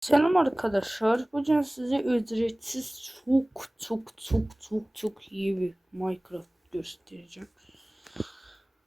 Selam arkadaşlar. Bugün size ücretsiz çok çok çok çok çok iyi bir Minecraft göstereceğim.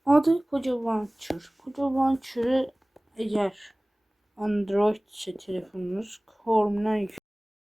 Adı Poca Launcher. Poca Launcher'ı eğer Android ise telefonunuz Chrome'dan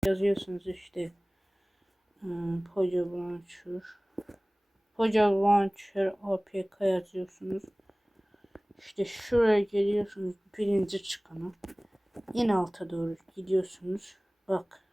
yazıyorsunuz işte hmm, Poca Launcher Poca APK yazıyorsunuz. İşte şuraya geliyorsunuz birinci çıkanı. En alta doğru gidiyorsunuz. Bak.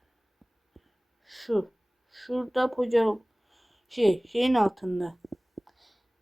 Şu. Şurada Poca şey şeyin altında.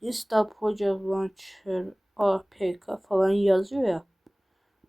Insta Poca Launcher APK falan yazıyor ya.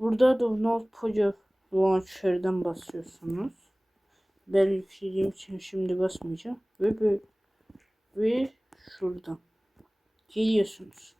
Burada da Not Poca Launcher'dan basıyorsunuz. Ben yüklediğim için şimdi basmayacağım. Ve böyle ve şuradan geliyorsunuz.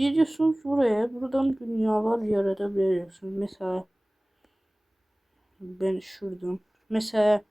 Geliyorsunuz buraya. Buradan dünyalar yaratabiliyorsunuz. Mesela ben şuradan mesela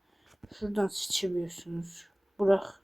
şuradan seçebiliyorsunuz. Bırak.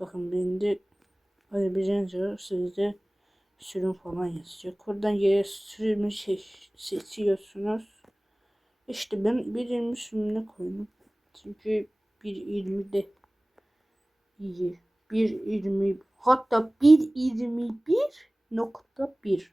Bakın bende Azerbaycanca sizde sürüm falan yazacak. Oradan yere sürümü seç, seçiyorsunuz. İşte ben bir ilmi sürümüne koydum. Çünkü bir ilmi de iyi. Bir ilmi hatta bir ilmi bir nokta bir.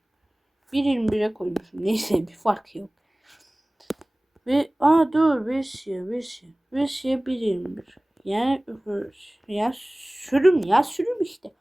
Bir ilmi bire koymuşum. Neyse bir fark yok. Ve aa dur Vesya Vesya. Vesya 1.21. Yani ya sürüm ya sürüm işte.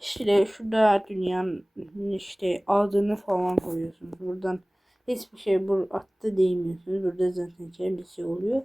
İşte şurada dünyanın işte adını falan koyuyorsunuz. Buradan hiçbir şey bu attı değmiyorsunuz. Burada zaten kendisi oluyor.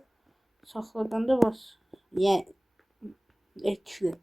Sakladan da bas. Yani ekle.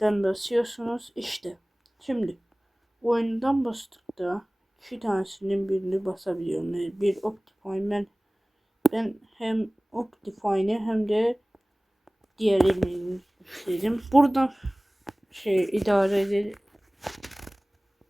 Den basıyorsunuz işte. Şimdi oyundan bastık da iki tanesinin birini basabiliyorum. Yani bir Optifine ben, ben hem Optifine'i hem de diğerini istedim. Buradan şey idare edip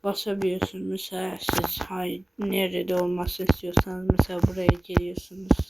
basabiliyorsun. Mesela siz hayır nerede olmasını istiyorsanız mesela buraya geliyorsunuz.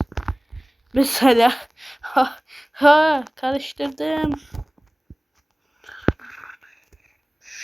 Mesela ha ha karıştırdım.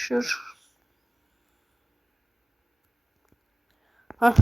Şur. Ha.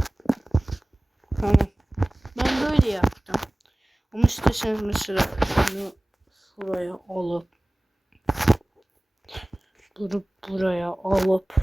Tamam. Ben böyle yaptım. Ama isterseniz mesela şunu şuraya alıp bunu buraya alıp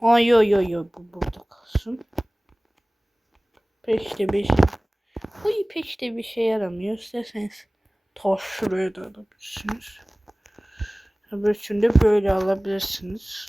Ay yo yo yo bu burada kalsın. Pek de bir şey. Bu pek de bir şey yaramıyor. İsterseniz taş şuraya da alabilirsiniz. Öbürsünü de böyle alabilirsiniz.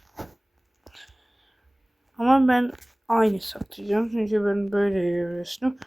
Ama ben aynı satacağım. Çünkü ben böyle görüyorsun.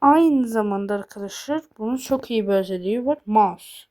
Aynı zamanda arkadaşlar bunun çok iyi bir özelliği var. Mouse.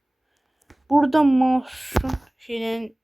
Burada mouse'un şeyden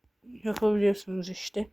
yapabiliyorsunuz işte.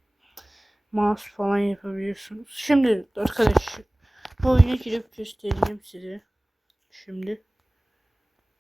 Mouse falan yapabiliyorsunuz. Şimdi arkadaşlar bu oyuna girip göstereyim size. Şimdi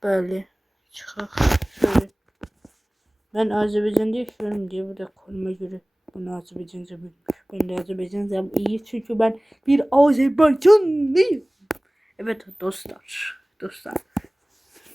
böyle çıkar. Şöyle. Ben Azerbaycan'da yaşıyorum diye burada konuma göre bunu Azerbaycanca bilmiş. Ben de Azerbaycanca iyi çünkü ben bir Azerbaycanlıyım. Evet dostlar. Dostlar.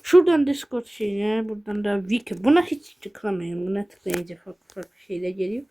Şuradan Discord şeyine, buradan da Wiki. Buna hiç tıklamayın. Buna tıklayınca farklı farklı şeyler geliyor.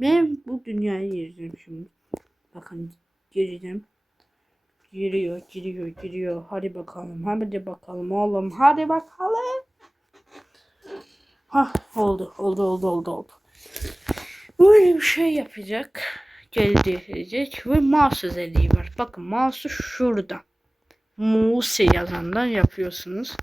Ben bu dünyayı gireceğim şimdi. Bakın gireceğim. Giriyor, giriyor, giriyor. Hadi bakalım, hadi bakalım oğlum. Hadi bakalım. Ha oldu, oldu, oldu, oldu, oldu. Böyle bir şey yapacak. Gelecek ve mouse özelliği var. Bakın mouse'u şurada. Mouse yazandan yapıyorsunuz.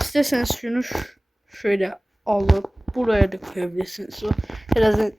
İsterseniz şunu şöyle alıp buraya da koyabilirsiniz. O birazdan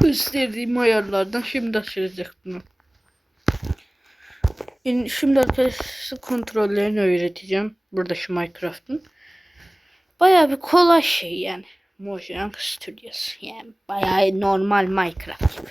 gösterdiğim ayarlardan şimdi açılacak bunu. Şimdi arkadaşlar kontrollerini öğreteceğim. Burada şu Minecraft'ın. Baya bir kolay şey yani. Mojang Studios. Yani bayağı normal Minecraft gibi.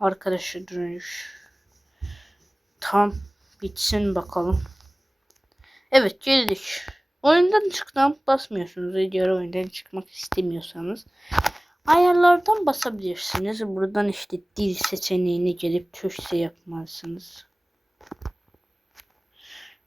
Arkadaşlar durun. Tam bitsin bakalım. Evet geldik. Oyundan çıktan basmıyorsunuz. Diğer oyundan çıkmak istemiyorsanız. Ayarlardan basabilirsiniz. Buradan işte dil seçeneğine gelip Türkçe yapmalısınız.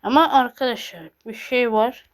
Ama arkadaşlar bir şey var.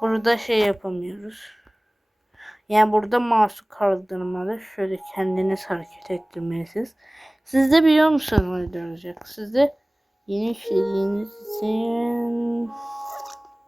Burada şey yapamıyoruz. Yani burada mouse'u kaldırmalı. Şöyle kendiniz hareket ettirmelisiniz. Siz de biliyor musunuz ne olacak? Sizde yeni işlediğiniz için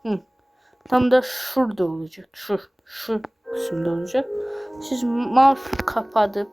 Hı. tam da şurada olacak. Şu şu kısımda olacak. Siz mouse'u kapatıp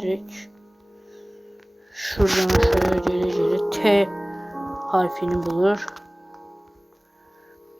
direkt şuradan şöyle geri T harfini bulur.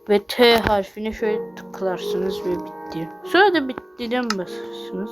Ve T harfine şöyle tıklarsınız ve bitti. Sonra da bittiden basırsınız.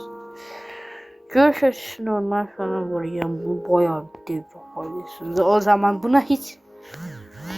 Görüş açısı normal falan var ya bu bayağı bir dev. O zaman buna hiç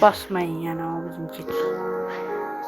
basmayın yani abicim git.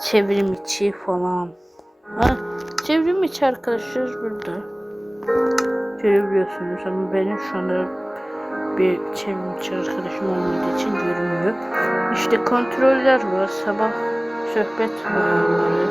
Çevrim içi falan. Ha, çevrim içi arkadaşlar burada. Görebiliyorsunuz ama benim şu anda bir çevrim içi arkadaşım olmadığı için görünmüyor. İşte kontroller var. Sabah sohbet ayarları,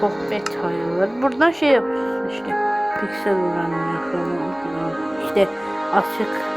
sohbet ayarları. Buradan şey yapıyorsun işte. Piksel öğrenme falan. İşte açık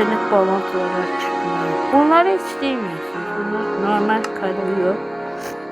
internet bağlantıları çıkmıyor. Bunları hiç değmiyorsunuz. Bunlar normal kalıyor.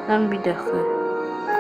Ben bir dakika.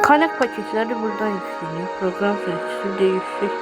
Kaynak paketleri buradan yükleniyor. Program süresi de yüksek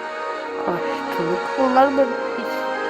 karşılık. Bunlar hiç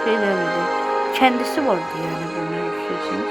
şey demedim. Kendisi vardı yani bunları yüklesiniz.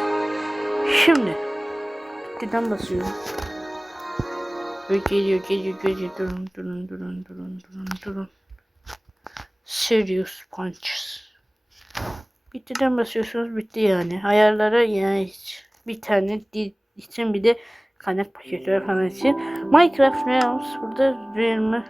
Şimdi Giden basıyorum. Ve geliyor geliyor geliyor durun durun durun durun durun durun. Serious punches. Bittiden basıyorsunuz bitti yani. Ayarlara yani hiç bir tane için bir de kaynak paketleri falan için. Minecraft Realms burada verme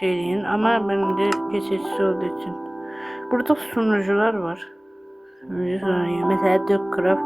şeyin ama benim de geçersiz olduğu için. Burada sunucular var. Mesela Duckcraft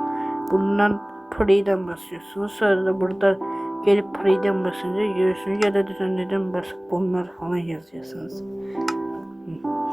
bundan Play'den basıyorsunuz. Sonra da burada gelip Play'den basınca görüyorsunuz ya da düzenleden basıp bunlar falan yazıyorsunuz.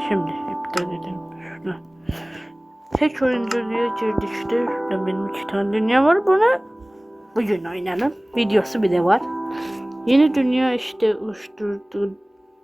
Şimdi iptal edelim şurada. Tek oyuncu diye girdi işte. Şurada benim iki tane dünya var. Bunu bugün oynanın. Videosu bir de var. Yeni dünya işte oluşturdu.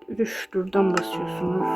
Oluşturdan basıyorsunuz.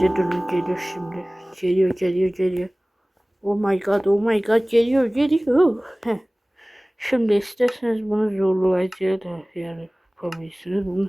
Cedurlu geliyor şimdi. Geliyor geliyor geliyor. Oh my god, oh my god geliyor geliyor. Şimdi isterseniz bunu zorlayıcıya da yani yapabilirsiniz. Bunu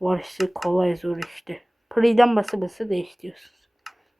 var işte kolay zor işte. Play'den basa basa değiştiriyorsunuz.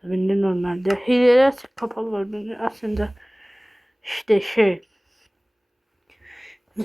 Bende normalde hileler kapalı var. Bende aslında işte şey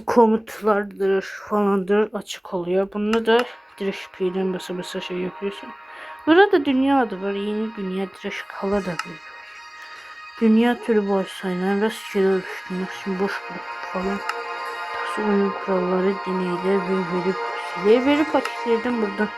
komutlardır falandır açık oluyor. Bunu da direkt P'den basa basa şey yapıyorsun. Burada dünya adı var. Yeni dünya direkt kala da bir. Dünya türü boş sayılan rastgele oluşturmak boş bırakıp falan. Tası oyun kuralları, deneyler ve veri paketleri. Veri paketlerden buradan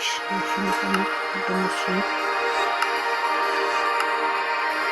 şimdi şimdi sana buradan şey.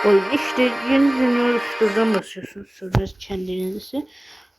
O işte yeni dünya oluşturdan basıyorsunuz. Sonra kendinizi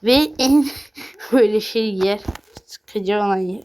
ve en böyle şey yer sıkıcı olan yer.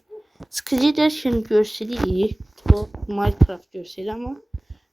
Sıkıcı derken görseli iyi. O Minecraft görseli ama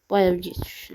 bayağı bir geçiş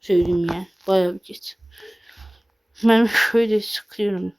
söyleyeyim ya. Bayağı bir geç. Ben şöyle sıkıyorum.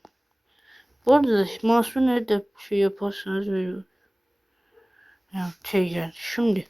Bu arada mouse'u nerede şey yaparsanız böyle. Yani şey yani şimdi.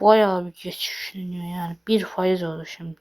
Bayağı bir geçişleniyor yani. Bir faiz oldu şimdi.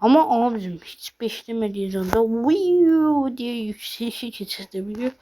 Ama abicim hiç beklemediği zaman Wiiu diye yükselişi geçirebiliyor.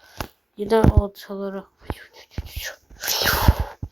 Ya da alçalarak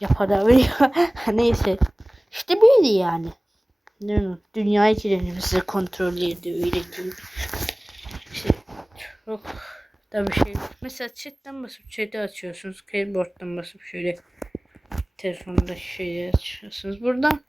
yapabiliyor. Neyse. İşte böyle yani. Dünya ikilerimizi kontrol ediyor öyle değil. İşte çok da bir şey. Mesela chatten basıp chat'i açıyorsunuz. Keyboard'dan basıp şöyle telefonda şeyi açıyorsunuz. Buradan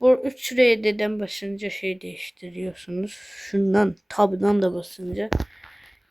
bu 3 R'den basınca şey değiştiriyorsunuz. Şundan tabdan da basınca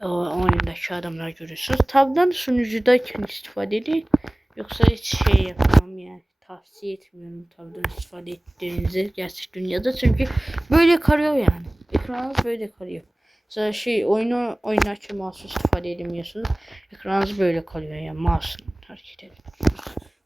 o oyundaki adamlar görüyorsunuz. Tabdan sunucudayken istifade edin. Yoksa hiç şey yapmam yani tavsiye etmiyorum tabii istifade ettiğinizi gerçek dünyada çünkü böyle karıyor yani. Ekranınız böyle karıyor. Mesela şey oyunu oynarken mouse istifade edemiyorsunuz. Ekranınız böyle kalıyor yani mouse'un hareket.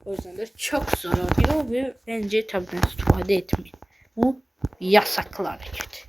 O yüzden de çok zor oluyor ve bence tabii istifade etmeyin. Bu yasaklı hareket.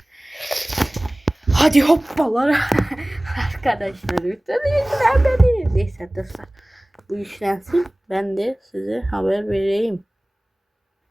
Hadi hoppalar arkadaşlar lütfen beni. Neyse dostlar bu işlensin. Ben de size haber vereyim.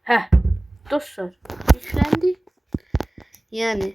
Heh. Dostlar yüklendi. Yani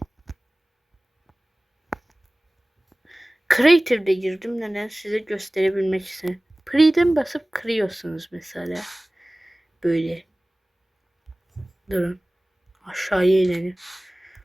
Creator'da girdim neden size gösterebilmek için. Pre'den basıp kırıyorsunuz mesela. Böyle. Durun. Aşağıya inelim.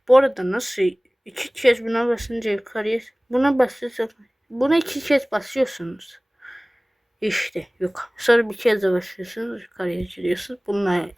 Bu arada nasıl iki kez buna basınca yukarıya buna basırsak buna iki kez basıyorsunuz. İşte yok. Sonra bir kez de basıyorsunuz yukarıya çıkıyorsunuz. Bununla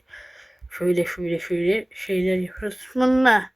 şöyle şöyle şöyle şeyler yapıyoruz. Bununla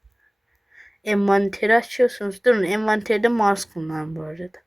envanteri açıyorsunuz. Durun envanterde mouse kullanın bu arada.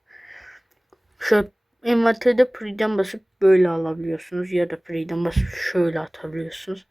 Şöyle envanterde pre'den basıp böyle alabiliyorsunuz. Ya da pre'den basıp şöyle atabiliyorsunuz.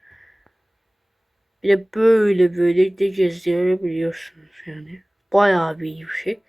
Bir de böyle böyle de gezdirebiliyorsunuz yani. Bayağı bir iyi bir şey.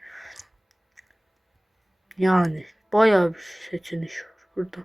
Yani bayağı bir seçenek var burada.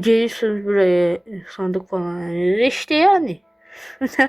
Gelirsiniz buraya sandık falan yani. İşte yani.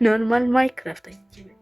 Normal Minecraft'taki gibi.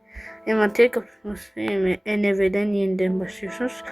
Envanteri kapatması NV'den yeniden başlıyorsunuz.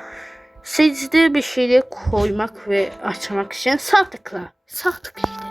Sizde bir şeyleri koymak ve açmak için sağ tıkla. Sağ tık işte.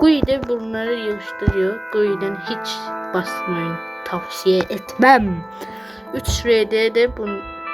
GUI de bunları yığıştırıyor. GUI'den hiç basmayın. Tavsiye etmem. 3R'de de bu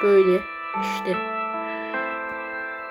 böyle işte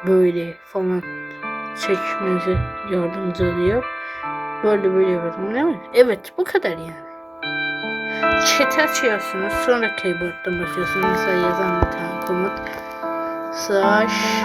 böyle falan çekmenize yardımcı oluyor. Böyle böyle yapalım değil mi? Evet bu kadar yani. Chat açıyorsunuz. Sonra keyboard'dan basıyorsunuz. Mesela yazan bir tane komut. Slash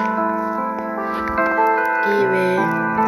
give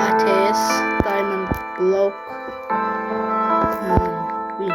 ates diamond block win.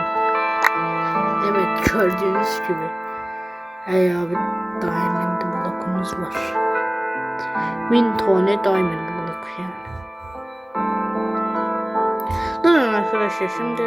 Evet gördüğünüz gibi. Hey abi diamond blokumuz var. Bin tane diamond block yani. Durun arkadaşlar şimdi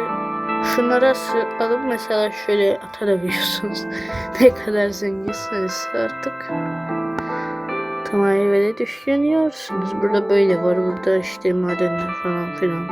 şunlara alıp mesela şöyle atabiliyorsunuz. ne kadar zenginsiniz artık. Tamam böyle düşünüyorsunuz. Burada böyle var. Burada işte madenler falan filan.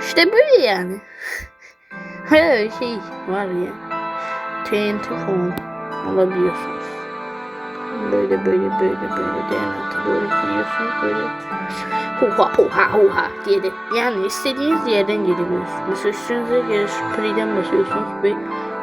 İşte böyle yani. Her şey var ya. TNT falan alabiliyorsunuz. Böyle böyle böyle böyle değerli doğru gidiyorsunuz böyle huha huha huha diye de yani istediğiniz yerden gidebiliyorsunuz. Mesela üstünüze gelir pre'den basıyorsunuz ve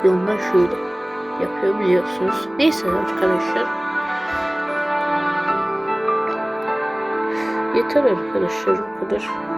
yoldan şöyle yapabiliyorsunuz. Neyse arkadaşlar. Yeter arkadaşlar bu kadar.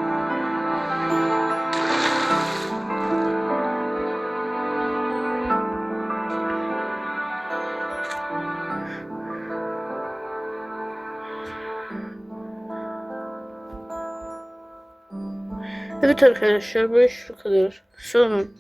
Evet arkadaşlar böyle şu kadar. Sorun.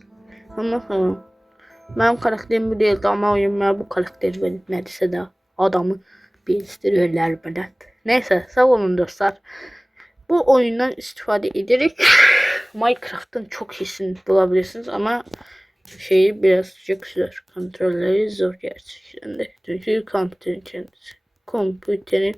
Ama tamam. Benim karakterim bu değildi ama oyun bu karakteri benim neredeyse de adamı bildiriyorlar bana. Neyse sağ olun dostlar. Bu oyundan istifade ederek Minecraft'ın çok iyisini bulabilirsiniz ama şeyi birazcık zor. Kontrolleri zor gerçekten de. Çünkü komputerin kendisi. Komputerin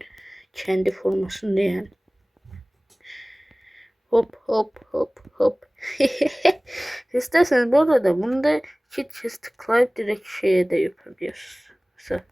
kendi formasında yani. Hop hop hop hop. İsterseniz bu arada bunu da çift kez tıklayıp direkt şeye de yapabiliyoruz. Mesela.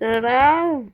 Daram.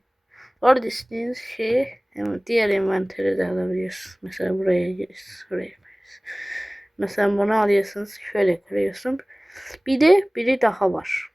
Orada istediğiniz şeyi diğer envantere de alabiliyorsunuz. Mesela buraya giriyorsunuz. Buraya yapıyorsunuz. Mesela bunu alıyorsunuz. Şöyle kuruyorsun. Bir de biri daha var.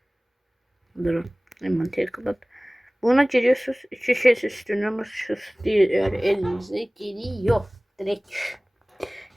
Durun. Envanteri kapat. Buna giriyorsunuz. İki şey üstüne basıyorsunuz. Diğer elinize geliyor. Direkt.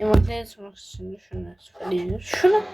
Envanteri sonrası şimdi şuna söyleyeyim. Şuna.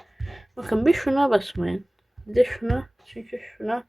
Bakın bir şuna basmayın. Bir de şuna. Çünkü şuna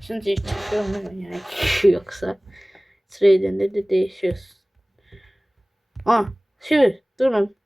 Şimdi hiç çıkıyor yani kişi yoksa. Sırayla de değişiyor. Aa, şimdi durun.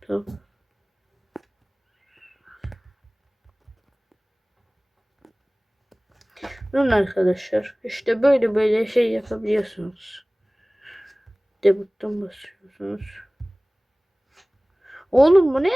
Tamam. Durun arkadaşlar. İşte böyle böyle şey yapabiliyorsunuz. Debuttan basıyorsunuz. Oğlum bu ne?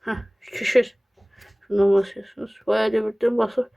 Heh, şişir. Şuna basıyorsunuz. Bayağı demirden basıp.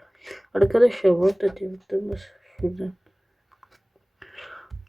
Arkadaşlar burada demirden basıp. Şuradan.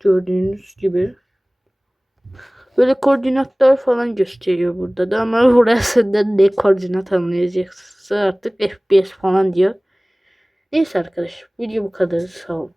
Gördüğünüz gibi. Böyle koordinatlar falan gösteriyor burada da ama burası da ne koordinat anlayacaksa artık FPS falan diyor. Neyse arkadaşlar video bu kadar sağ olun.